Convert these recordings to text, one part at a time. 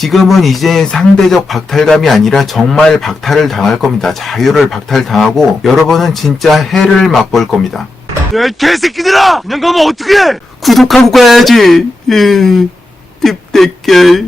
지금은 이제 상대적 박탈감이 아니라 정말 박탈을 당할 겁니다. 자유를 박탈당하고 여러분은 진짜 해를 맛볼 겁니다. 야, 이 개새끼들아! 그냥 가면 어떡해! 구독하고 가야지. 띠떼게.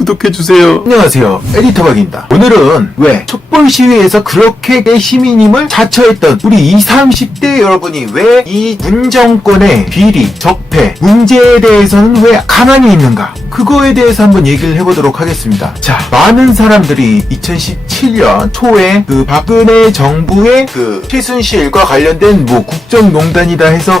구독해주세요. 안녕하세요. 에디터 박입니다. 오늘은 왜 촛불 시위에서 그렇게 시민임을 자처했던 우리 20, 30대 여러분이 왜 이 문정권의 비리, 적폐, 문제에 대해서는 왜 가만히 있는가? 그거에 대해서 한번 얘기를 해보도록 하겠습니다. 자, 많은 사람들이 2017년 초에 그 박근혜 정부의 그 최순실과 관련된 뭐 국정농단이다 해서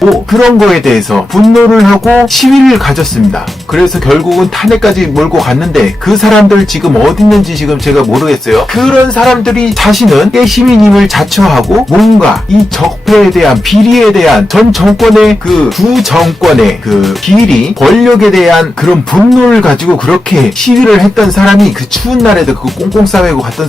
뭐 그런 거에 대해서 분노를 하고 시위를 가졌습니다. 그래서 결국은 탄핵까지 몰고 갔는데 그 사람들 지금 어디 있는지 지금 제가 모르겠어요. 그런 사람들이 자신은 깨시민임을 자처하고 뭔가 이 적폐에 대한 비리에 대한 전 정권의 그 두 정권의 그 비리 권력에 대한 그런 분노를 가지고 그렇게 시위를 했던 사람이 그 추운 날에도 그 꽁꽁 싸매고 갔던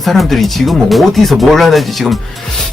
사람들이 지금 어디서 뭘 하는지 지금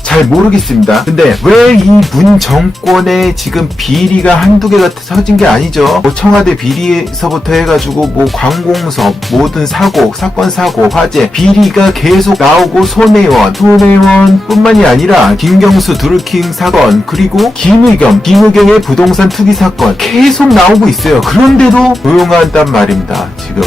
잘 모르겠습니다. 근데 왜 이 문 정권의 지금 비리가 한두 개가 터진 게 아니죠. 뭐 청와대 비리에 서부터 해가지고 뭐 관공서 모든 사고 사건 사고 화재 비리가 계속 나오고 손혜원 손혜원뿐만이 아니라 김경수 드루킹 사건 그리고 김의겸 김의겸의 부동산 투기 사건 계속 나오고 있어요. 그런데도 조용한단 말입니다. 지금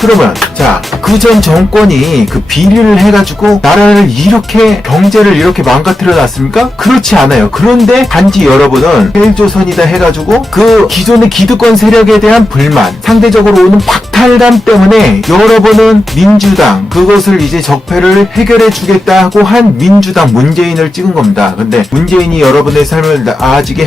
그러면 자 그 전 정권이 그 비리를 해가지고 나라를 이렇게 경제를 이렇게 망가뜨려 놨습니까? 그렇지 않아요. 그런데 단지 여러분은 헬조선이다 해가지고 그 기존의 기득권 세력에 대한 불만 상대적으로 오는 박탈감 때문에 여러분은 민주당 그것을 이제 적폐를 해결해 주겠다고 한 민주당 문재인을 찍은 겁니다. 근데 문재인이 여러분의 삶을 나아지게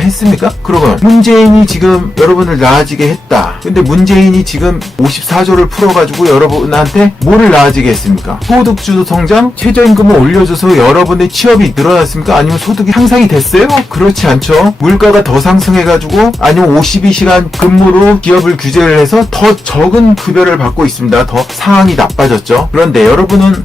했습니까? 그러면 문재인이 지금 여러분을 나아지게 했다. 근데 문재인이 지금 54조를 풀어가지고 여러분한테 뭐를 나아지게 했습니까? 소득주도 성장, 최저임금을 올려줘서 여러분의 취업이 늘어났습니까? 아니면 소득이 향상이 됐어요? 그렇지 않죠. 물가가 더 상승해가지고 아니면 52시간 근무로 기업을 규제를 해서 더 적은 급여를 받고 있습니다. 더 상황이 나빠졌죠. 그런데 여러분은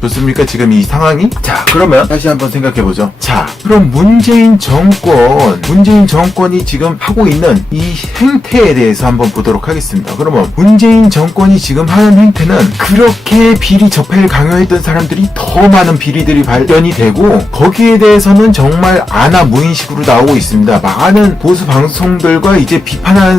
좋습니까? 지금 이 상황이? 자, 그러면 다시 한번 생각해보죠. 자, 그럼 문재인 정권, 문재인 정권이 지금 하고 있는 이 행태에 대해서 한번 보도록 하겠습니다. 그러면 문재인 정권이 지금 하는 행태는 그렇게 비리 적폐를 강요했던 사람들이 더 많은 비리들이 발견이 되고 거기에 대해서는 정말 아나 무인식으로 나오고 있습니다. 많은 보수 방송들과 이제 비판하는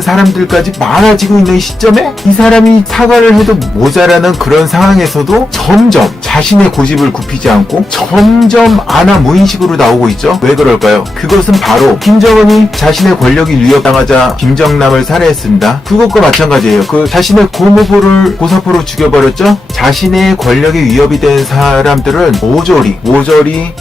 사람들까지 많아지고 있는 시점 에 이 사람이 사과를 해도 모자라는 그런 상황에서도 점점 자신의 고집을 굽히지 않고 점점 아나 무인식으로 나오고 있죠. 왜 그럴까요? 그것은 바로 김정은이 자신의 권력이 위협당하자 김정남을 살해했습니다. 그것과 마찬가지예요. 그 자신의 고모부를 고사포로 죽여버렸죠. 자신의 권력이 위협이 된 사람들은 모조리 모조리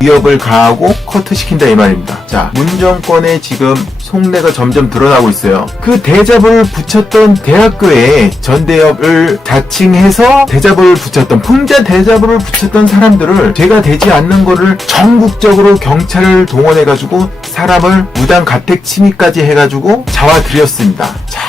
위협을 가하고 커트시킨다 이 말입니다. 자, 문정권의 지금 속내가 점점 드러나고 있어요. 그 대잡을 붙였던 대학교에 전대협을 자칭해서 대잡을 붙였던 풍자 대잡을 붙였던 사람들을 죄가 되지 않는 거를 전국적으로 경찰을 동원해가지고 사람을 무단 가택 침입까지 해가지고 잡아들였습니다. 자,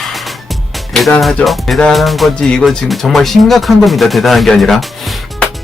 대단하죠? 대단한 건지 이거 지금 정말 심각한 겁니다. 대단한 게 아니라.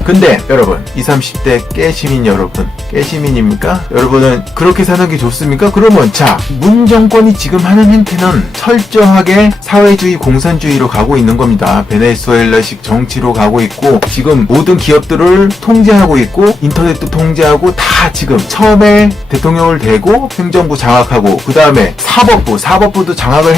근데 여러분 20, 30대 깨시민 여러분 깨시민입니까? 여러분은 그렇게 사는 게 좋습니까? 그러면 자 문정권이 지금 하는 행태는 철저하게 사회주의 공산주의로 가고 있는 겁니다. 베네수엘라식 정치로 가고 있고 지금 모든 기업들을 통제하고 있고 인터넷도 통제하고 다 지금 처음에 대통령을 대고 행정부 장악하고 그 다음에 사법부 사법부도 장악을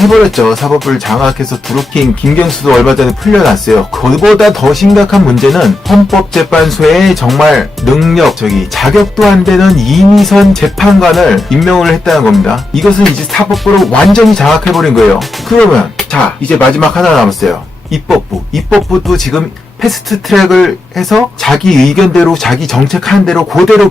해버렸죠. 사법부를 장악해서 드루킹 김경수도 얼마 전에 풀려났어요. 그보다 더 심각한 문제는 헌법 재판소에 정말 능력 저기 자격도 안 되는 이미선 재판관을 임명을 했다는 겁니다. 이것은 이제 사법부를 완전히 장악해버린 거예요. 그러면 자 이제 마지막 하나 남았어요. 입법부 입법부도 지금 패스트 트랙을 해서 자기 의견대로 자기 정책한 대로 그대로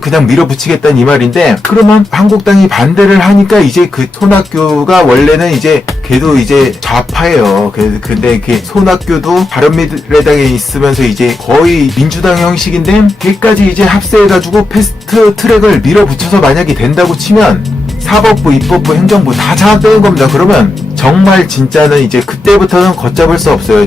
그냥 밀어붙이겠다는 이 말인데 그러면 한국당이 반대를 하니까 이제 그 손학규가 원래는 이제 걔도 이제 좌파예요. 그- 근데 그 손학규도 바른미래당에 있으면서 이제 거의 민주당 형식인데 걔까지 이제 합세해가지고 패스트 트랙을 밀어붙여서 만약에 된다고 치면 사법부, 입법부, 행정부 다 장악되는 겁니다. 그러면 정말 진짜는 이제 그때부터는 걷잡을 수 없어요.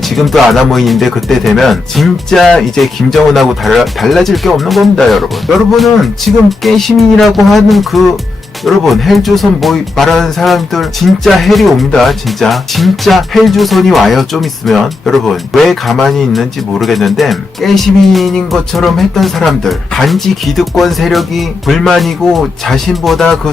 지금도 아나모인인데 그때 되면 진짜 이제 김정은하고 달라, 달라질 게 없는 겁니다, 여러분. 여러분은 지금 깨시민이라고 하는 그 여러분 헬조선 뭐 말하는 사람들 진짜 헬이 옵니다 진짜 진짜 헬조선이 와요 좀 있으면 여러분 왜 가만히 있는지 모르겠는데 깨시민인 것처럼 했던 사람들 단지 기득권 세력이 불만이고 자신보다 그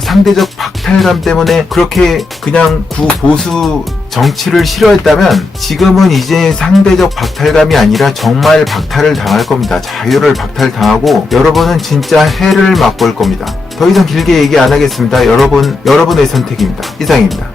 상대적 박탈감 때문에 그렇게 그냥 구보수 정치를 싫어했다면 지금은 이제 상대적 박탈감이 아니라 정말 박탈을 당할 겁니다. 자유를 박탈당하고 여러분은 진짜 해를 맛볼 겁니다. 더 이상 길게 얘기 안 하겠습니다. 여러분, 여러분의 선택입니다. 이상입니다.